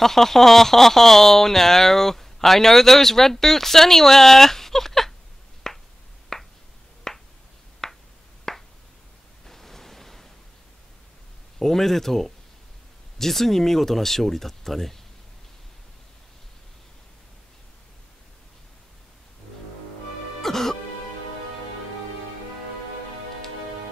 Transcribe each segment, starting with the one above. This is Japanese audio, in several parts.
Ho ho ho ho no. I know those red boots anywhere. おめでとう実に見事な勝利だったね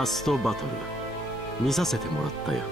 ラストバトル見させてもらったよ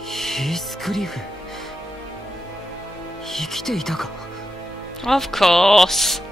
ヒースクリフ生きていたか Of course.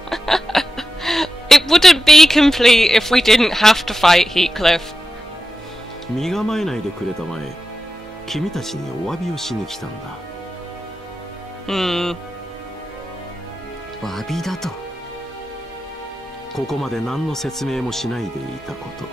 it wouldn't be complete if we didn't have to fight Heathcliff. 身構えないでくれたまえ君たちにお詫びをしに来たんだ Hmm. 詫びだとここまで何の説明もしないでいたこと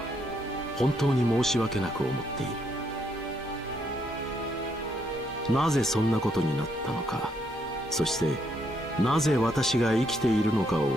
本当に申し訳なく思っている。なぜそんなことになったのかそしてなぜ私が生きているのかを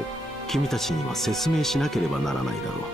君たちには説明しなければならないだろ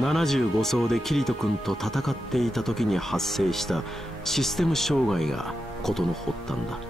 う。75層でキリト君と戦っていた時に発生したシステム障害が事の発端だ。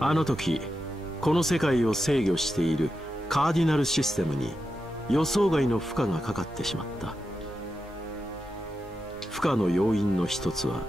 あの時この世界を制御しているカーディナルシステムに予想外の負荷がかかってしまった。負荷の要因の一つは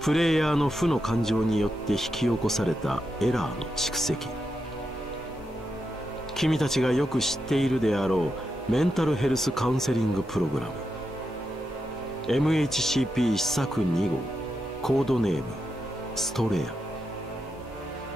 プレイヤーの負の感情によって引き起こされたエラーの蓄積。君たちがよく知っているであろうメンタルヘルスカウンセリングプログラム。MHCP 試作2号コードネームストレア。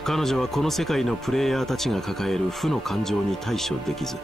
彼女はこの世界のプレイヤーたちが抱える負の感情に対処できず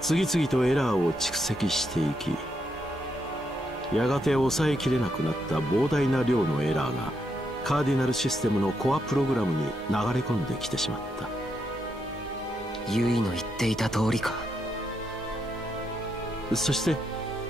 次々とエラーを蓄積していきやがて抑えきれなくなった膨大な量のエラーがカーディナルシステムのコアプログラムに流れ込んできてしまった。ユイの言っていた通りか。そして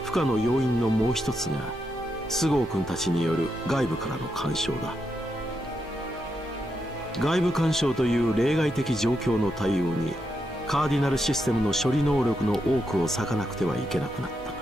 負荷の要因のもう一つが菅生君たちによる外部からの干渉だ外部干渉という例外的状況の対応にカーディナルシステムの処理能力の多くを割かなくてはいけなくなった。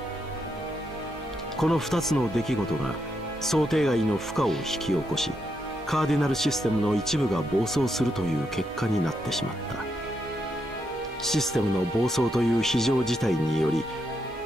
この2つの出来事が想定外の負荷を引き起こしカーディナルシステムの一部が暴走するという結果になってしまった。システムの暴走という非常事態により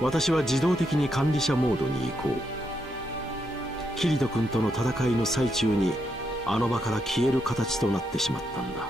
私は自動的に管理者モードに移行。キリト君との戦いの最中にあの場から消える形となってしまったんだ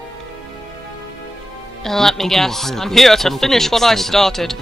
And let me guess, I'm here to finish what I started.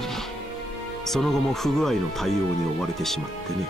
その後も不具合の対応に追われてしまってね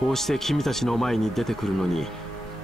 こうして君たちの前に出てくるのに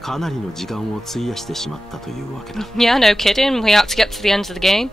かなりの時間を費やしてしまったというわけだ Yeah, no kidding. We had to get to the end of the game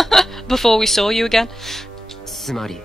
before we saw you again. つまり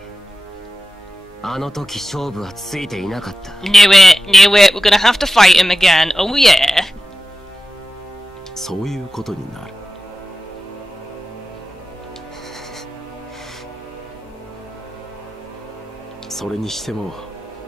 あの時勝負はついていなかった Knew it, knew it. We're gonna have to fight him again. Oh yeah. そういうことになるそれにしても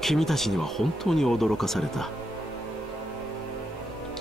君たちには本当に驚かされた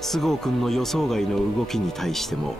菅生君の予想外の動きに対しても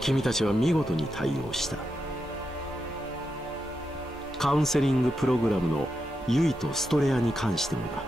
君たちは見事に対応したカウンセリングプログラムのユイとストレアに関してもだ。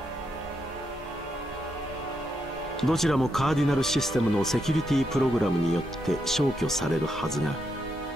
どちらもカーディナルシステムのセキュリティプログラムによって消去されるはずが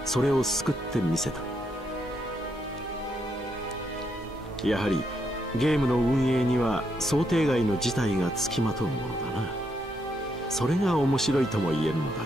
それを救ってみせた。やはりゲームの運営には想定外の事態がつきまとうものだな。それが面白いとも言えるのだ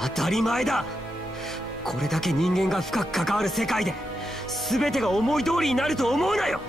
が。当たり前だ。これだけ人間が深く関わる世界で全てが思い通りになると思うなよ。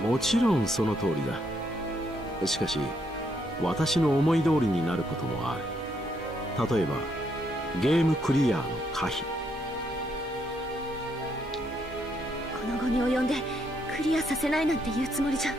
もちろんその通りだ。しかし私の思い通りになることもある。例えばゲームクリアの可否。この後に及んでクリアさせないなんて言うつもりじゃ。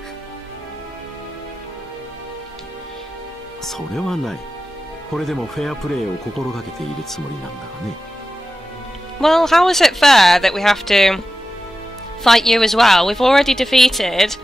それはない。これでもフェアプレーを心がけているつもりなんだがね Well, how is it fair that we have to fight you as well? We've already defeated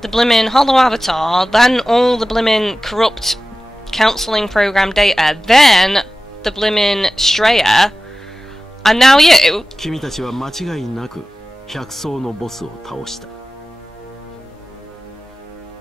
the blimmin' hollow avatar, then all the blimmin' corrupt counselling program data, then the blimmin' Straya, and now you? 君たちは間違いなく百層のボスを倒した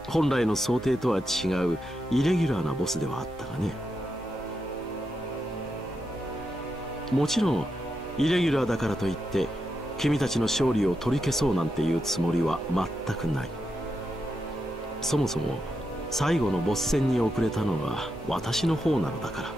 本来の想定とは違うイレギュラーなボスではあったがね もちろんイレギュラーだからといって君たちの勝利を取り消そうなんていうつもりは全くない。そもそも最後のボス戦に遅れたのは私の方なのだか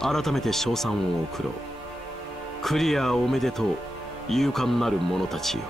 ら。改めて賞賛を送ろう。クリアおめでとう勇敢なる者たちよ。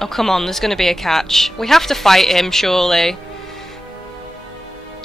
Oh, come on, there's gonna be a catch. We have to fight him, surely.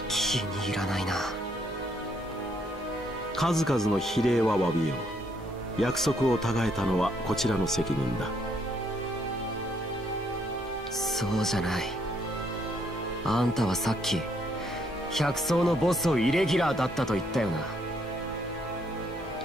気に入らないな数々の比例は詫びよう。約束を違えたのはこちらの責任だ。そうじゃない。あんたはさっき百層のボスをイレギュラーだったと言ったよな。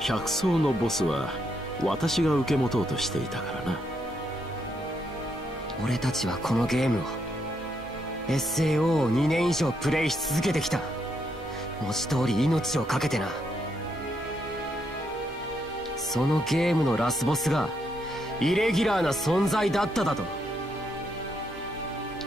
百層のボスは私が受け持とうとしていたからな。俺たちはこのゲームを SAO を2年以上プレイし続けてきた。文字通り命を懸けてなそのゲームのラスボスがイレギュラーな存在だっただと。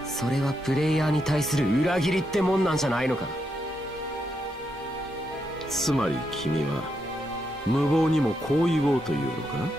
それはプレイヤーに対する裏切りってもんなんじゃないのか。つまり君は無謀にもこう言おうというのか？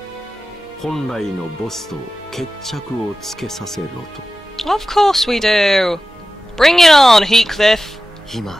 本来のボスと決着をつけさせろと。Of course we do! Bring it on, Heathcliff! 今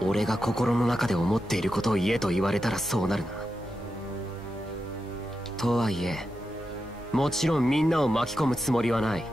俺が心の中で思っていることを言えと言われたらそうなるなとはいえもちろんみんなを巻き込むつもりはない。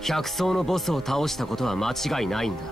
百層のボスを倒したことは間違いないんだ。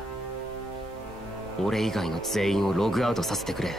俺以外の全員をログアウトさせてくれ。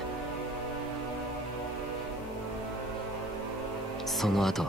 その後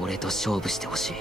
俺と勝負してほしい。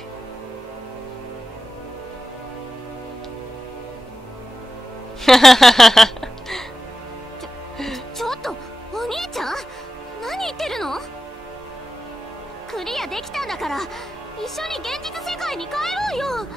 の？クリアできたんだから一緒に現実世界に帰ろうよ。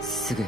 すぐ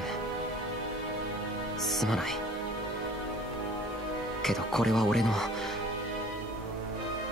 すまない。けどこれは俺の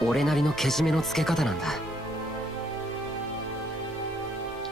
俺なりのけじめのつけ方なんだ。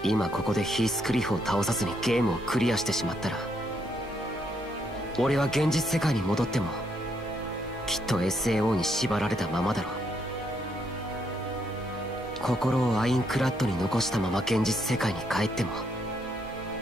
今ここでヒースクリフを倒さずにゲームをクリアしてしまったら俺は現実世界に戻ってもきっと SAO に縛られたままだろう。心をアインクラッドに残したまま現実世界に帰っても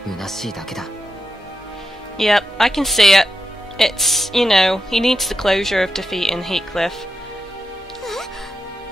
虚しいだけだ。Yep, I can see it. It's, you know, he needs the closure of defeating Heathcliff.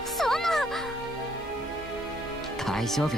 そんな。大丈夫。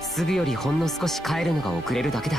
すぐよりほんの少し帰るのが遅れるだけだ。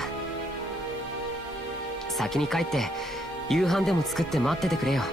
先に帰って夕飯でも作って待っててくれよ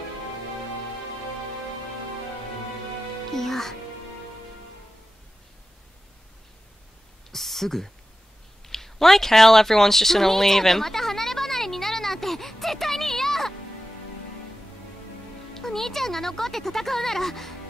すぐ。Like hell, everyone's just gonna leave him. とまた離れ離れになるなんて絶対に嫌。お兄ちゃんが残って戦うなら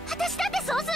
私だってそうする。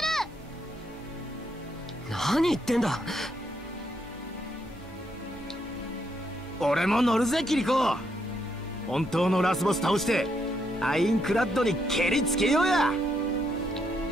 何言ってんだ。俺も乗るぜキリコ。本当のラスボス倒してアインクラッドに蹴りつけようや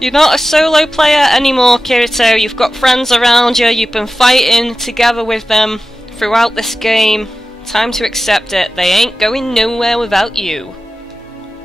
You're not a solo player anymore, Kirito. You've got friends around you. You've been fighting together with them throughout this game. Time to accept it. They ain't going nowhere without you.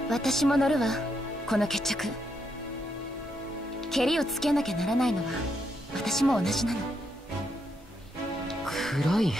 私も乗るわこの決着蹴りをつけなきゃならないのは私も同じなの暗い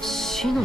死の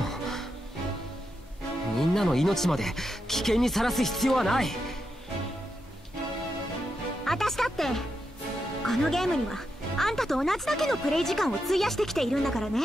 みんなの命まで危険にさらす必要はない 私だってこのゲームにはあんたと同じだけのプレイ時間を費やしてきているんだからね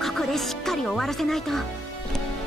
ここでしっかり終わらせないと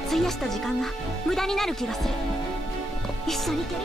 費やした時間が無駄になる気がする一緒に蹴り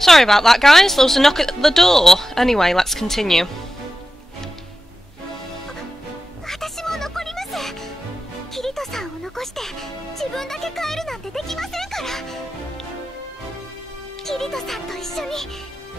Sorry about that, guys. There was a knock at the door. Anyway, let's continue. 私も残りますキリトさんを残して自分だけ帰るなんてできませんか？らキリトさんと一緒に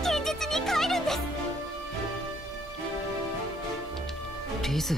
現実に帰るんですリズ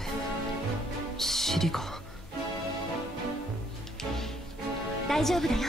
シリカ大丈夫だよ。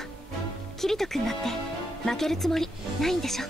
キリト君だって。負けるつもりないんでしょ？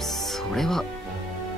それは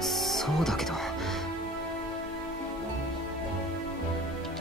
そうだけど。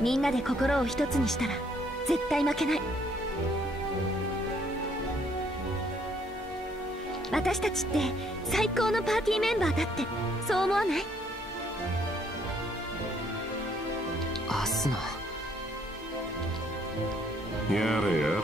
みんなで心を一つにしたら絶対負けない。私たちって最高のパーティーメンバーだってそう思わない？アスナやれやれ。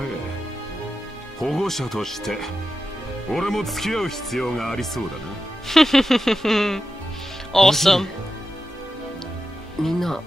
保護者として俺も付き合う必要がありそうだな。Awesome. みんな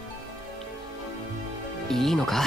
いいのか？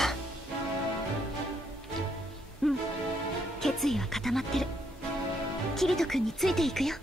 キリト君についていくよ。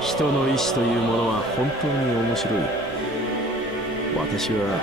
人の意志というものは本当に面白い。私は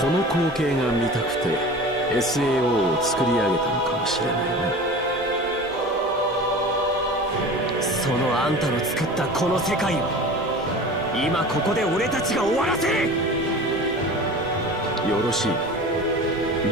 この光景が見たくて SAO を作り上げたのかもしれないな。そのあんたの作ったこの世界を今ここで俺たちが終わらせる！よろしい。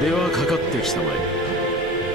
ではかかってきたまえ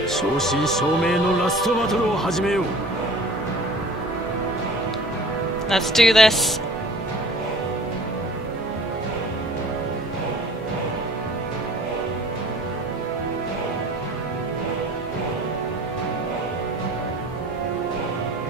正真正銘のラストバトルを始めよう。Let's do this.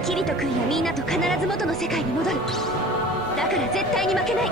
キリト君やみんなと必ず元の世界に戻る。だから絶対に負けない。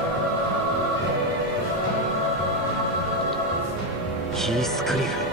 ヒースクリフ。お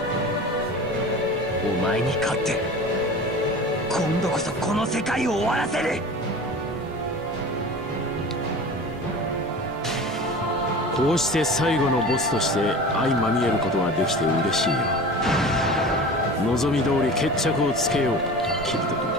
前に勝って今度こそこの世界を終わらせる。こうして最後のボスとして相まみえることができて嬉しいよ。望み通り決着をつけよう。キリト君「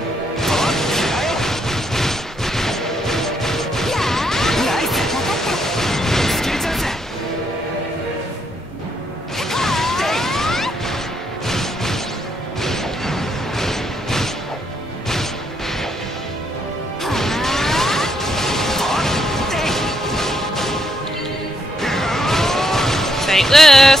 this.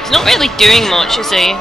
He's not really doing much, is he?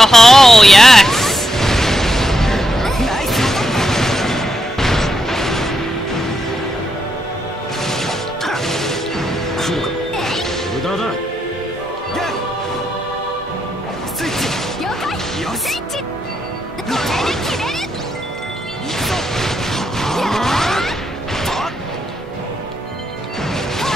Oh, yes!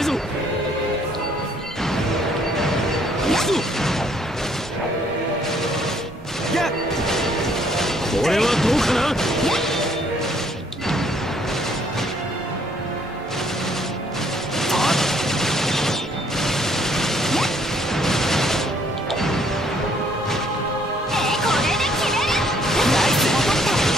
くぞこれはどうかな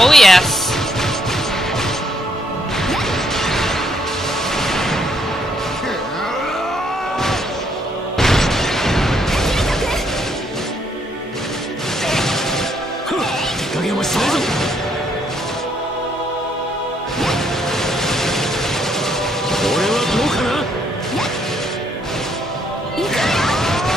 Oh, yes.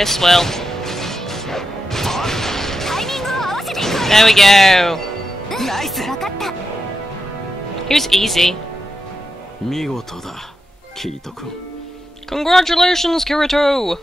This will. There we go. ナイス分かった He was easy. 見事だキリト君 Congratulations, Kirito!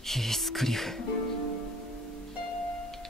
ヒースクリフ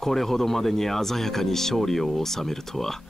これほどまでに鮮やかに勝利を収めるとは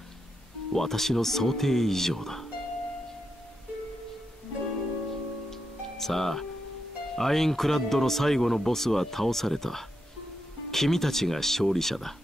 私の想定以上ださあアインクラッドの最後のボスは倒された。君たちが勝利者だ。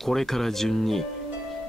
これから順に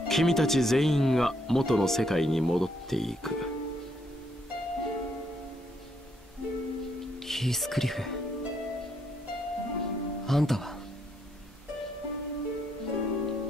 君たち全員が元の世界に戻っていく。ヒースクリフ。あんたは？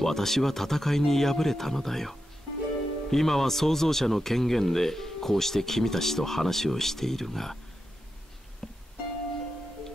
私は戦いに敗れたのだよ今は創造者の権限でこうして君たちと話をしているが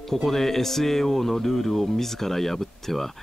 ここで SAO のルールを自ら破っては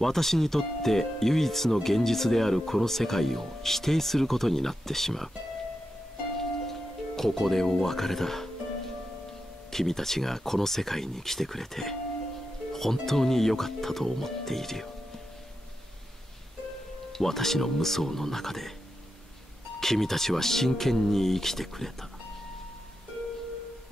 私にとって唯一の現実であるこの世界を否定することになってしまう。ここでお別れだ。君たちがこの世界に来てくれて本当に良かったと思っているよ。私の無双の中で君たちは真剣に生きてくれた。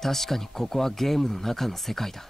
確かにここはゲームの中の世界だ。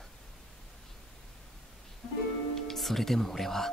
それでも俺は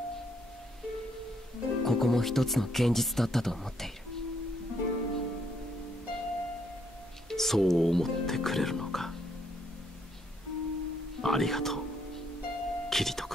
ここも一つの現実だったと思っている。そう思ってくれるのか。ありがとうキリト君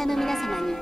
ヤーの皆様に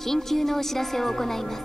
緊急のお知らせを行います。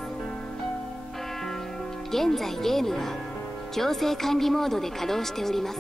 現在ゲームは強制管理モードで稼働しております。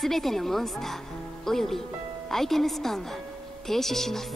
すべてのモンスターおよびアイテムスパンは停止します。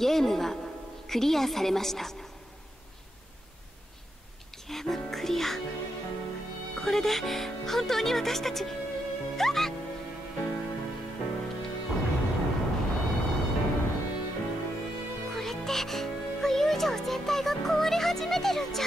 ゲームはクリアされました。ゲームクリア。これで本当に私たち。こ城全体が壊れ始めてるんじゃ。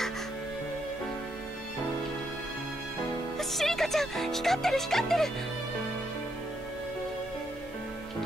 シリカちゃん光ってる光ってる。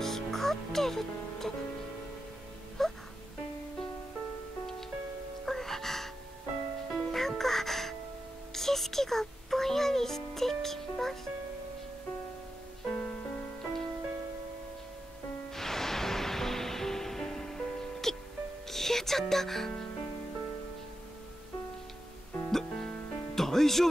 光ってるって。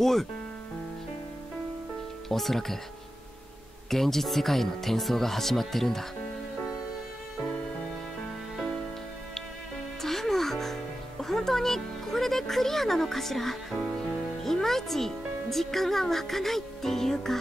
おい。おそらく現実世界への転送が始まってるんだ。でも本当にこれでクリアなのかしら？いまいち実感が湧かないっていうか。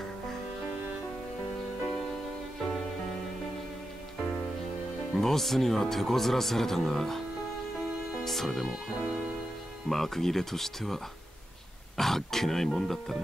ボスには手こずらされたがそれでも幕切れとしてはあっけないもんだったね。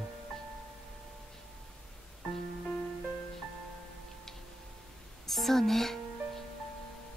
そうね。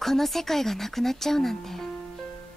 この世界がなくなっちゃうなんて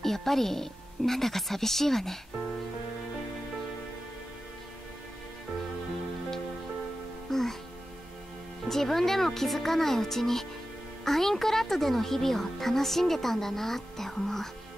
やっぱりなんだか寂しいわね。うん。自分でも気づかないうちにアインクラッドでの日々を楽しんでたんだなって思う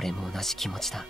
俺も同じ気持ちだ。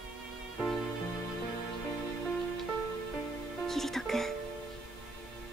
キリト君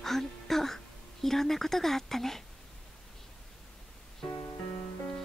ほんといろんなことがあったね。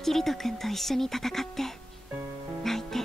キリト君と一緒に戦って泣いて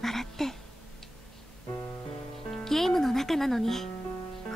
笑って。ゲームの中なのに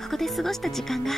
ここで過ごした時間が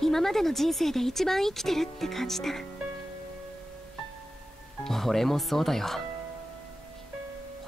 今までの人生で一番生きてるって感じた。俺もそうだよ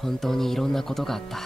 本当にいろんなことがあった。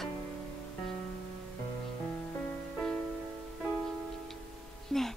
ねえ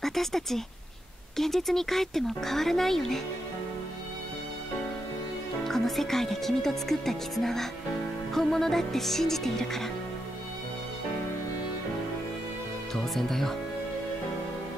私たち現実に帰っても変わらないよね。この世界で君と作った絆は本物だって信じているから。当然だよ。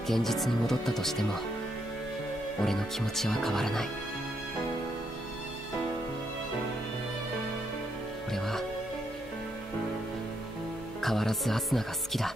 現実に戻ったとしても俺の気持ちは変わらない変わらずアスナが好きだ。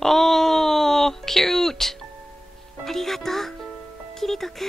Oh, cute. ありがとうキリト君。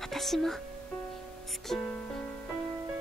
私も好き。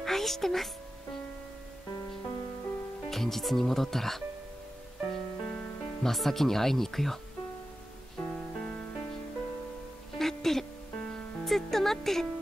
愛してます。現実に戻ったら真っ先に会いに行くよ。待ってる。ずっと待ってる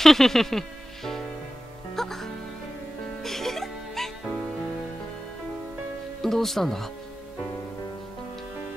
どうしたんだ？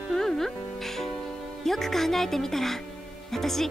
ううん。よく考えてみたら私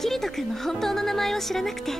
キリト君の本当の名前を知らなくて。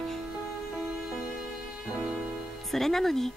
それなのに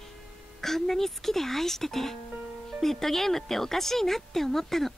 こんなに好きで愛しててネットゲームっておかしいなって思ったの。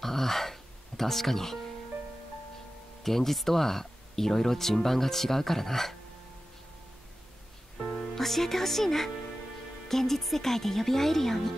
ああ確かに。現実とはいろいろ順番が違うからな。教えてほしいな。現実世界で呼び合えるように。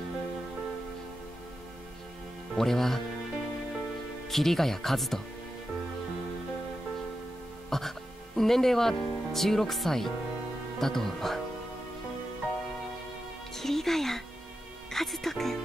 俺は桐ヶ谷和人。あ年齢は16歳だと思う。桐ヶ谷和人君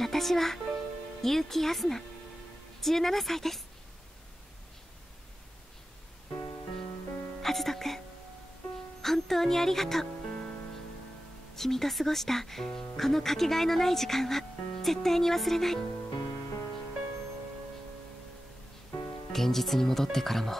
私は結城康奈。17歳です当にありがとう。君と過ごしたこのかけがえのない時間は絶対に忘れない。現実に戻ってからも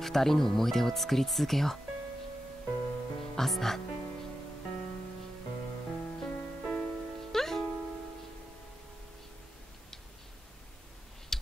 二人の思い出を作り続けよう。アスナ。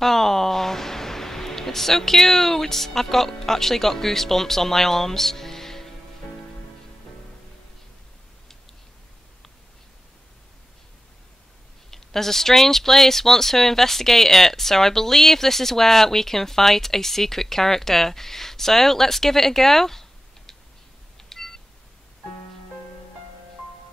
Oh, it's so cute. I've got actually got goosebumps on my arms. There's a strange place, wants to investigate it, so I believe this is where we can fight a secret character. So let's give it a go.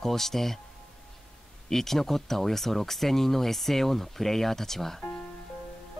こうして生き残ったおよそ6000人の SAO のプレイヤーたちは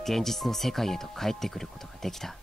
現実の世界へと帰ってくることができた。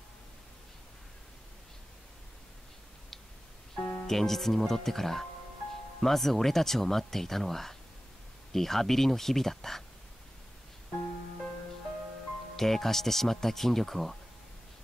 現実に戻ってからまず俺たちを待っていたのはリハビリの日々だった。低下してしまった筋力を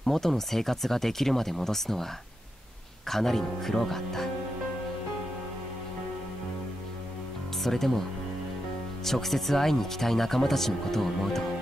元の生活ができるまで戻すのはかなりの苦労があった。それでも直接会いに行きたい仲間たちのことを思うと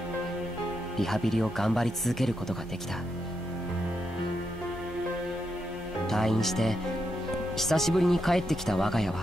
リハビリを頑張り続けることができた。退院して久しぶりに帰ってきた我が家は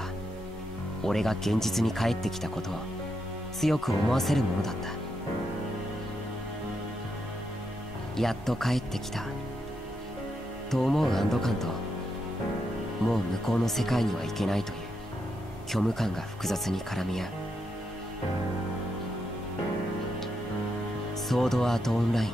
俺が現実に帰ってきたことを強く思わせるものだった。やっと帰ってきた。と思う安堵感ともう向こうの世界には行けないという虚無感が複雑に絡み合う。ソードアートオンライン。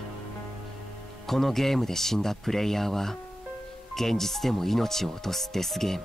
このゲームで死んだプレイヤーは現実でも命を落とすデスゲーム。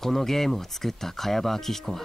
このゲームを作った茅場明彦は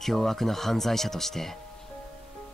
凶悪な犯罪者として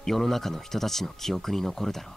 世の中の人たちの記憶に残るだろう。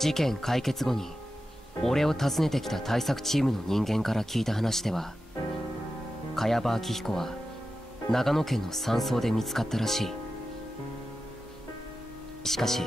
事件解決後に俺を訪ねてきた対策チームの人間から聞いた話では茅場明彦は長野県の山荘で見つかったらしい。しかし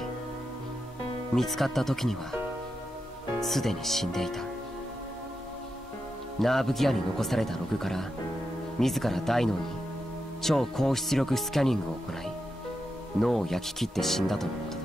見つかった時にはすでに死んでいた。ナーブギアに残されたログから自ら大脳に超高出力スキャニングを行い脳を焼き切って死んだとのこと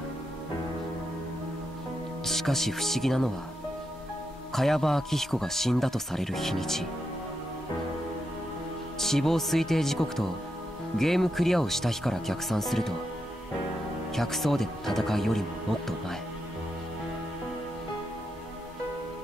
だ。しかし不思議なのは茅場明彦が死んだとされる日にち。死亡推定時刻とゲームクリアをした日から逆算すると百層での戦いよりももっと前。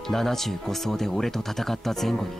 75層で俺と戦った前後に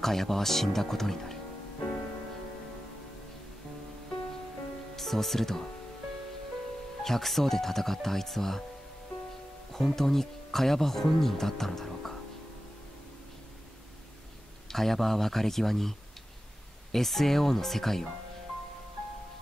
茅場は死んだことになる。そうすると百層で戦ったあいつは本当に茅場本人だったのだろうか。茅場は別れ際に SAO の世界を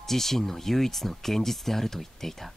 自身の唯一の現実であると言っていた。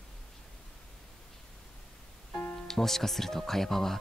もしかすると茅場は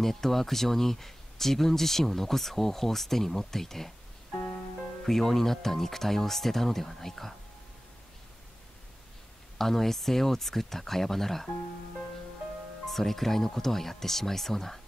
ネットワーク上に自分自身を残す方法をすでに持っていて不要になった肉体を捨てたのではないか。あの SAO を作った茅場ならそれくらいのことはやってしまいそうな。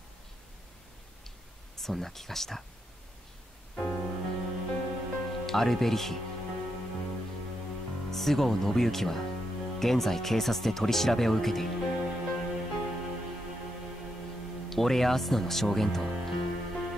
そんな気がした。アルベリヒ。菅生信行は現在警察で取り調べを受けている。俺やアスナの証言と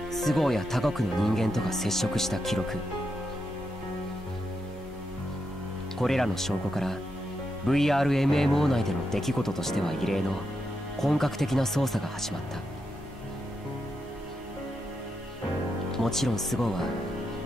菅生や他国の人間とが接触した記録。これらの証拠から VRMMO 内での出来事としては異例の本格的な捜査が始まった。もちろんスゴーは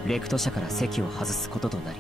レクト社から席を外すこととなり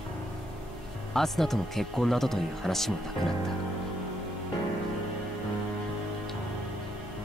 アスナとの結婚などという話もなくなっ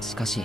た。しかし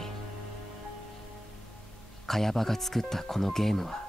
茅場が作ったこのゲームは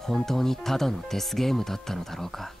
本当にただのデスゲームだったのだろうか。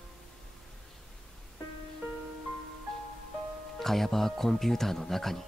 茅場はコンピューターの中に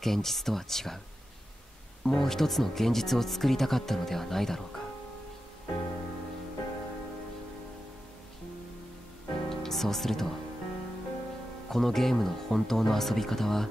現実とは違う。もう一つの現実を作りたかったのではないだろうか。そうするとこのゲームの本当の遊び方は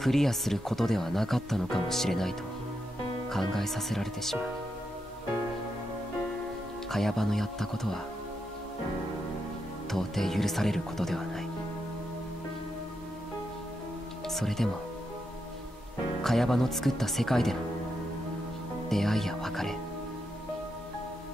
クリアすることではなかったのかもしれないと考えさせられてしまう。茅場のやったことは到底許されることではない。それでも茅場の作った世界での出会いや別れ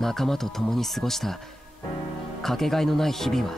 仲間と共に過ごしたかけがえのない日々は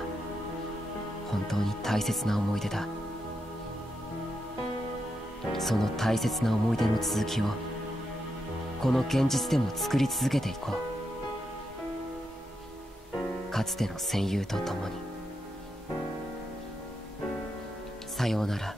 本当に大切な思い出だ。その大切な思い出の続きをこの現実でも作り続けていこう。かつての戦友と共に。さようなら。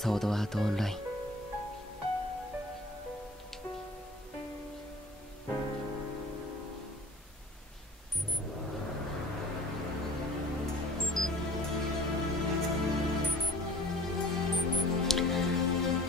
ソードアートオンライン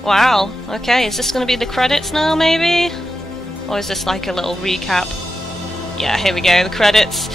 Wow. Okay, is this going to be the credits now, maybe? Or is this like a little recap? Yeah, here we go, the credits.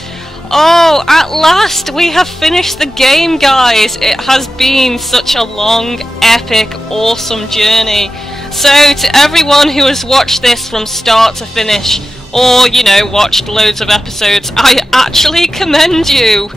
Oh, at last we have finished the game, guys! It has been such a long, epic, awesome journey. So, to everyone who has watched this from start to finish, or, you know, watched loads of episodes, I actually commend you!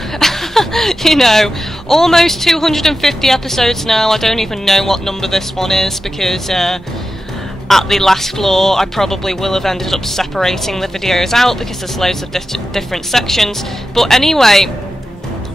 you know, almost 250 episodes now, I don't even know what number this one is, because, uh, at the last floor I probably will have ended up separating the videos out because there's loads of di different sections. But anyway,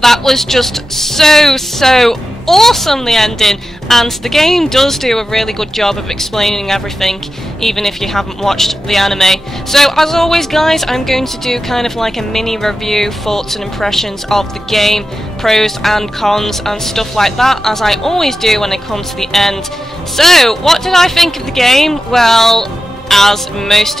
that was just so, so awesome, the ending, and the game does do a really good job of explaining everything, even if you haven't watched the anime. So, as always, guys, I'm going to do kind of like a mini review, thoughts and impressions of the game, pros and cons, and stuff like that, as I always do when I come to the end. So, what did I think of the game? Well, as most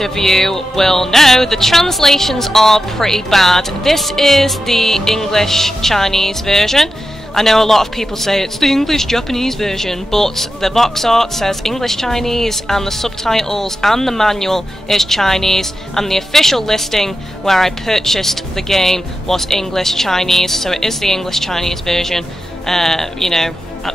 of you will know, the translations are pretty bad. This is the English Chinese version. I know a lot of people say it's the English Japanese version, but the box art says English Chinese, and the subtitles and the manual is Chinese, and the official listing where I purchased the game was English Chinese, so it is the English Chinese version. Uh, you know, at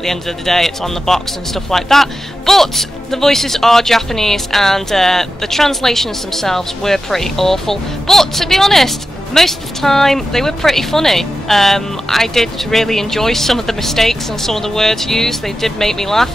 the end of the day, it's on the box and stuff like that. But the voices are Japanese, and uh, the translations themselves were pretty awful. But to be honest, most of the time they were pretty funny. Um, I did really enjoy some of the mistakes and some of the words used, they did make me laugh.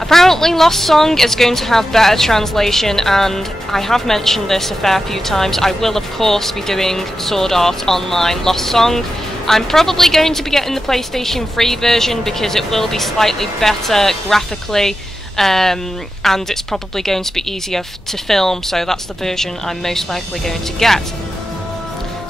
Apparently, Lost Song is going to have better translation, and I have mentioned this a fair few times. I will, of course, be doing Sword Art Online Lost Song. I'm probably going to be getting the PlayStation 3 version because it will be slightly better graphically. Um, and it's probably going to be easier to film, so that's the version I'm most likely going to get.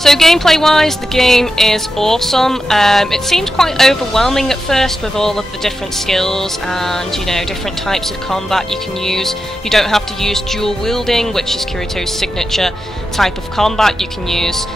So gameplay wise, the game is awesome. Um, it seemed quite overwhelming at first with all of the different skills and you know different types of combat you can use. You don't have to use dual wielding, which is Kirito's signature type of combat. You can use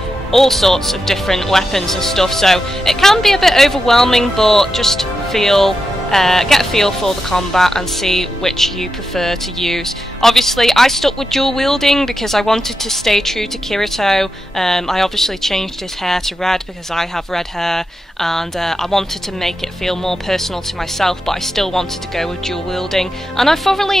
all sorts of different weapons and stuff, so it can be a bit overwhelming, but just feel uh, get a feel for the combat and see which you prefer to use. Obviously, I stuck with dual wielding because I wanted to stay true to Kirito. Um, I obviously changed his hair to red because I have red hair, and uh, I wanted to make it feel more personal to myself, but I still wanted to go with dual wielding, and I thoroughly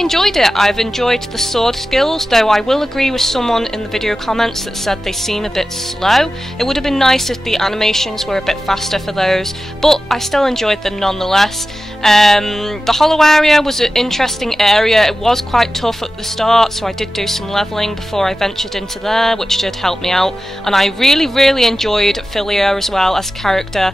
enjoyed it. I've enjoyed the sword skills, though I will agree with someone in the video comments that said they seem a bit slow. It would have been nice if the animations were a bit faster for those, but I still enjoyed them nonetheless. Um, the hollow area was an interesting area. It was quite tough at the start, so I did do some leveling before I ventured into there, which did help me out. And I really, really enjoyed Philia as well as a character.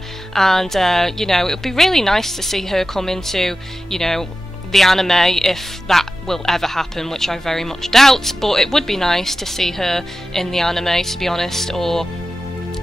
And uh, you know, it would be really nice to see her come into, you know, the anime if that will ever happen, which I very much doubt. But it would be nice to see her in the anime, to be honest, or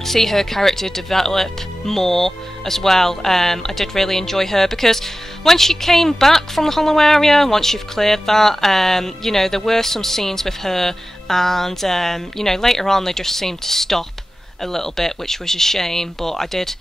see her character develop more as well. Um, I did really enjoy her because when she came back from the hollow area, once you've cleared that, um, you know, there were some scenes with her, and um, you know, later on they just seemed to stop a little bit, which was a shame, but I did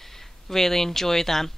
really enjoy them.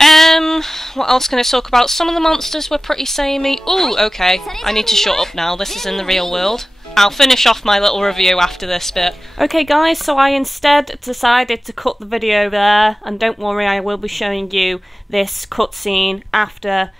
Um, what else can I talk about? Some of the monsters were pretty samey. Oh, okay. I need to shut up now. This is in the real world. I'll finish off my little review after this bit. Okay guys, so I instead decided to cut the video there, and don't worry, I will be showing you this cutscene after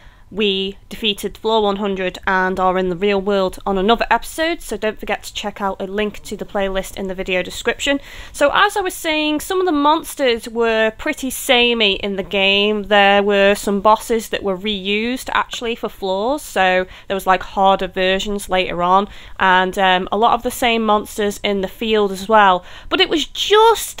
we defeated Floor 100 and are in the real world on another episode, so don't forget to check out a link to the playlist in the video description. So, as I was saying, some of the monsters were pretty samey in the game. There were some bosses that were reused actually for floors, so there was like harder versions later on, and um, a lot of the same monsters in the field as well. But it was just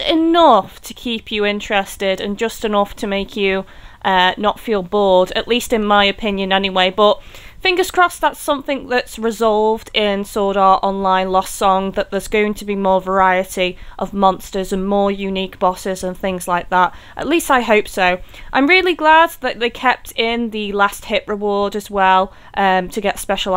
enough to keep you interested and just enough to make you uh, not feel bored, at least in my opinion, anyway. But fingers crossed that's something that's resolved in Sword Art Online Lost Song, that there's going to be more variety of monsters and more unique bosses and things like that. At least I hope so. I'm really glad that they kept in the last hit reward as well um, to get special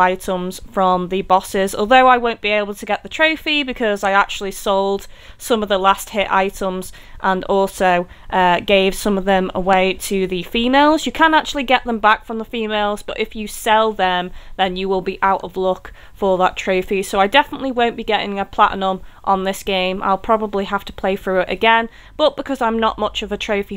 items from the bosses, although I won't be able to get the trophy because I actually sold some of the last hit items and also uh, gave some of them away to the females. You can actually get them back from the females, but if you sell them, then you will be out of luck for that trophy. So I definitely won't be getting a platinum on this game. I'll probably have to play through it again, but because I'm not much of a trophy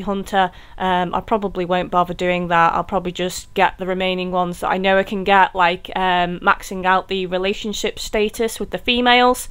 hunter, um, I probably won't bother doing that. I'll probably just get the remaining ones that I know I can get, like um, maxing out the relationship status with the females.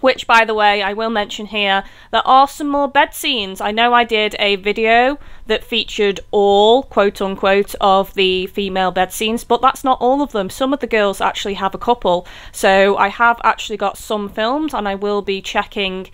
Which, by the way, I will mention here, there are some more bed scenes. I know I did a video that featured all, quote unquote, of the female bed scenes, but that's not all of them. Some of the girls actually have a couple. So I have actually got some filmed, and I will be checking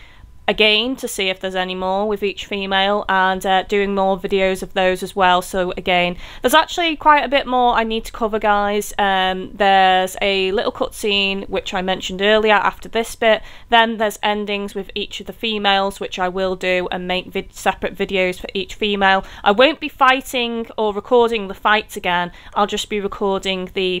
again to see if there's any more with each female and uh, doing more videos of those as well. So again there's actually quite a bit more I need to cover guys. Um, there's a little cutscene which I mentioned earlier after this bit. Then there's endings with each of the females which I will do and make vid separate videos for each female. I won't be fighting or recording the fights again. I'll just be recording the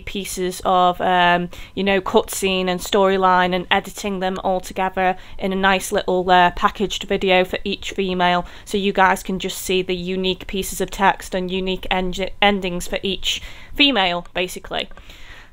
pieces of um, you know cutscene and storyline and editing them all together in a nice little uh, uh, packaged video for each female, so you guys can just see the unique pieces of text and unique en- endings for each female, basically.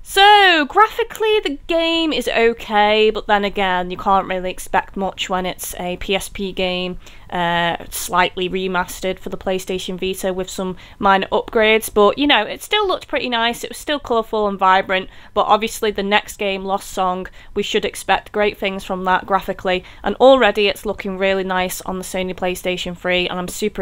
So, graphically, the game is okay, but then again, you can't really expect much when it's a PSP game, uh, slightly remastered for the PlayStation Vita with some minor upgrades. But, you know, it still looked pretty nice, it was still colourful and vibrant. But obviously, the next game, Lost Song, we should expect great things from that graphically. And already, it's looking really nice on the Sony PlayStation 3, and I'm super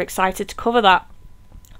excited to cover that.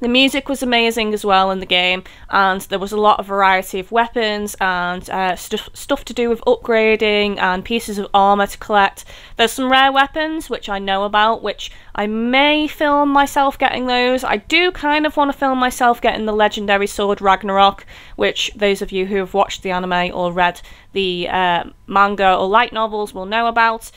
The music was amazing as well in the game, and there was a lot of variety of weapons and uh, stuff stuff to do with upgrading and pieces of armor to collect. There's some rare weapons which I know about, which I may film myself getting those. I do kind of want to film myself getting the legendary sword Ragnarok, which those of you who have watched the anime or read the uh, manga or light novels will know about.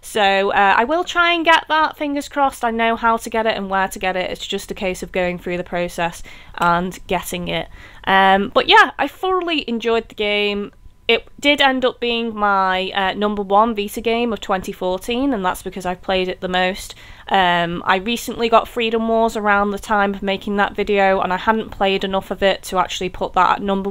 So uh, I will try and get that, fingers crossed. I know how to get it and where to get it. It's just a case of going through the process and getting it. Um, but yeah, I thoroughly enjoyed the game it did end up being my uh, number one Vita game of 2014, and that's because I've played it the most. Um, I recently got Freedom Wars around the time of making that video, and I hadn't played enough of it to actually put that at number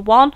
one.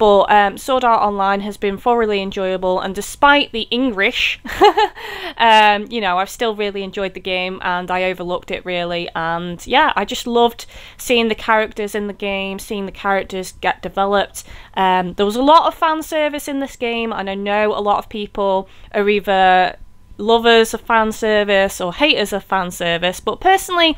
But um, Sword Art Online has been thoroughly enjoyable, and despite the English, um, you know, I've still really enjoyed the game and I overlooked it really. And yeah, I just loved seeing the characters in the game, seeing the characters get developed. Um, there was a lot of fan service in this game, and I know a lot of people are either lovers of fan service or haters of fan service, but personally,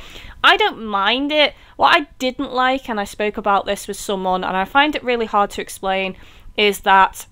I don't mind it. What I didn't like, and I spoke about this with someone, and I find it really hard to explain, is that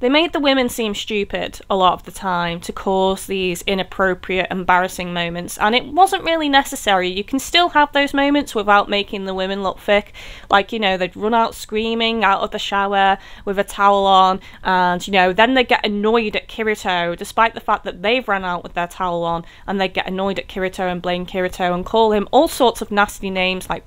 they made the women seem stupid a lot of the time to cause these inappropriate, embarrassing moments, and it wasn't really necessary. You can still have those moments without making the women look thick. Like, you know, they'd run out screaming out of the shower with a towel on, and, you know, then they get annoyed at Kirito, despite the fact that they've run out with their towel on, and they get annoyed at Kirito and blame Kirito and call him all sorts of nasty names like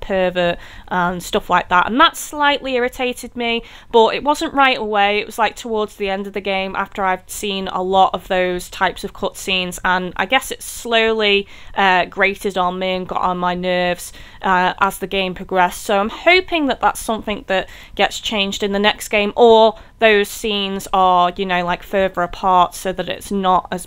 pervert and stuff like that. And that slightly irritated me, but it wasn't right away. It was like towards the end of the game after I've seen a lot of those types of cutscenes, and I guess it slowly uh, grated on me and got on my nerves uh, as the game progressed. So I'm hoping that that's something that gets changed in the next game, or those scenes are, you know, like further apart so that it's not as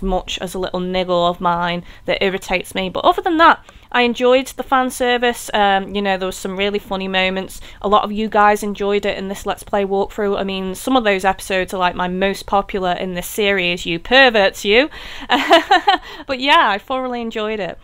much as a little niggle of mine that irritates me. But other than that, I enjoyed the fan service. Um, you know, there was some really funny moments. A lot of you guys enjoyed it in this Let's Play walkthrough. I mean, some of those episodes are like my most popular in this series, you perverts, you. but yeah, I thoroughly enjoyed it.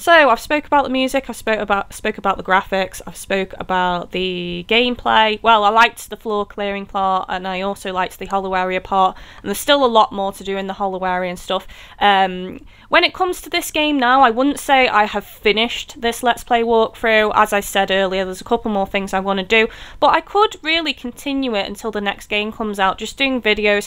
So I've spoke about the music, I've spoke about spoke about the graphics, I've spoke about the gameplay. Well, I liked the floor clearing part, and I also liked the hollow area part. And there's still a lot more to do in the hollow area and stuff. Um, when it comes to this game now, I wouldn't say I have finished this Let's Play walkthrough. As I said earlier, there's a couple more things I want to do, but I could really continue it until the next game comes out, just doing videos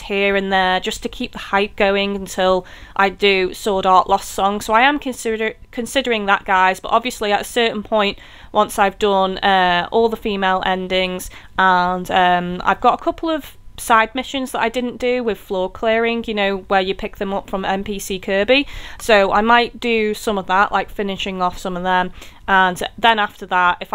here and there, just to keep the hype going until I do Sword Art Lost Song. So I am consider considering that, guys. But obviously, at a certain point, once I've done uh, all the female endings, and um, I've got a couple of side missions that I didn't do with floor clearing, you know, where you pick them up from NPC Kirby. So I might do some of that, like finishing off some of them. And then after that, if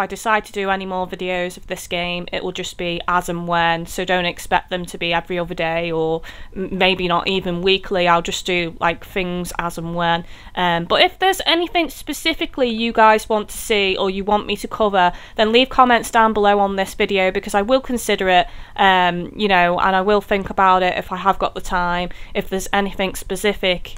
I decide to do any more videos of this game, it will just be as and when. So don't expect them to be every other day or maybe not even weekly. I'll just do like things as and when. Um, but if there's anything specifically you guys want to see or you want me to cover, then leave comments down below on this video because I will consider it, um, you know, and I will think about it if I have got the time. If there's anything specific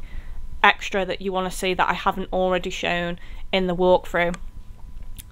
extra that you want to see that I haven't already shown in the walkthrough.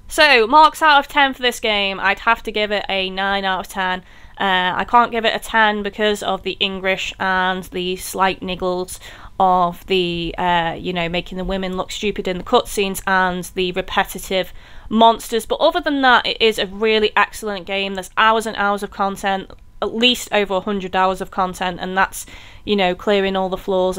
So, marks out of 10 for this game, I'd have to give it a 9 out of 10. Uh, I can't give it a 10 because of the English and the slight niggles of the, uh, you know, making the women look stupid in the cutscenes and the repetitive monsters. But other than that, it is a really excellent game. There's hours and hours of content, at least over 100 hours of content, and that's you know, clearing all the floors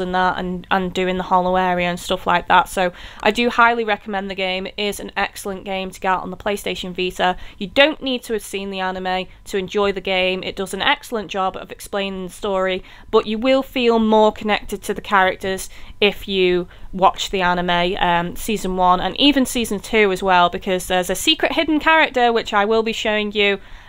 and that and, and doing the hollow area and stuff like that. So I do highly recommend the game. It is an excellent game to get on the PlayStation Vita. You don't need to have seen the anime to enjoy the game. It does an excellent job of explaining the story, but you will feel more connected to the characters if you watch the anime um, season one and even season two as well, because there's a secret hidden character which I will be showing you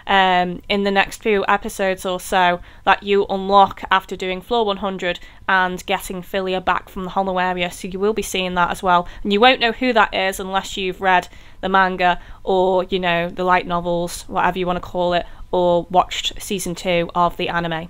um, in the next few episodes or so that you unlock after doing floor 100 and getting Philia back from the Hollow area. So you will be seeing that as well, and you won't know who that is unless you've read the manga or you know the light novels, whatever you want to call it, or watched season two of the anime.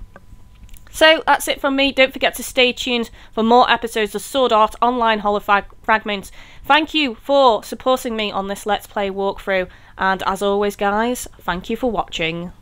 So that's it from me. Don't forget to stay tuned for more episodes of Sword Art Online Holofrag Fragments. Thank you for supporting me on this Let's Play walkthrough, and as always, guys, thank you for watching.